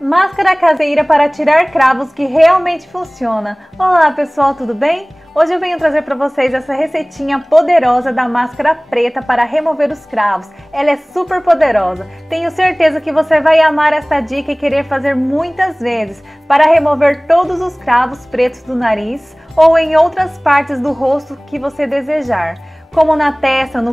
Máscara caseira para tirar cravos que realmente funciona. Olá pessoal, tudo bem? Hoje eu venho trazer para vocês essa receitinha poderosa da máscara preta para remover os cravos. Ela é super poderosa. Tenho certeza que você vai amar esta dica e querer fazer muitas vezes para remover todos os cravos pretos do nariz ou em outras partes do rosto que você desejar como na testa, no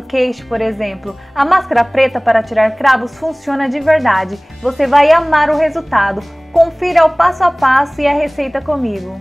queixo, por exemplo. A máscara preta para tirar cravos funciona de verdade. Você vai amar o resultado. Confira o passo a passo e a receita comigo.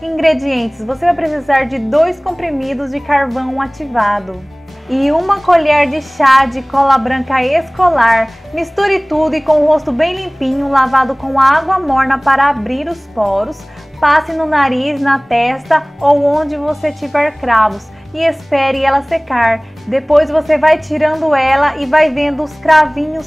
Ingredientes: você vai precisar de dois comprimidos de carvão ativado e uma colher de chá de cola branca escolar. Misture tudo e com o rosto bem limpinho, lavado com água morna para abrir os poros. Passe no nariz, na testa ou onde você tiver cravos e espere ela secar. Depois você vai tirando ela e vai vendo os cravinhos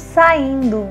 saindo.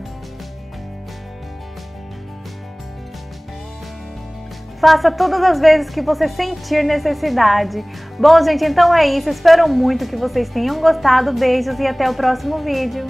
Faça todas as vezes que você sentir necessidade. Bom, gente, então é isso. Espero muito que vocês tenham gostado. Beijos e até o próximo vídeo.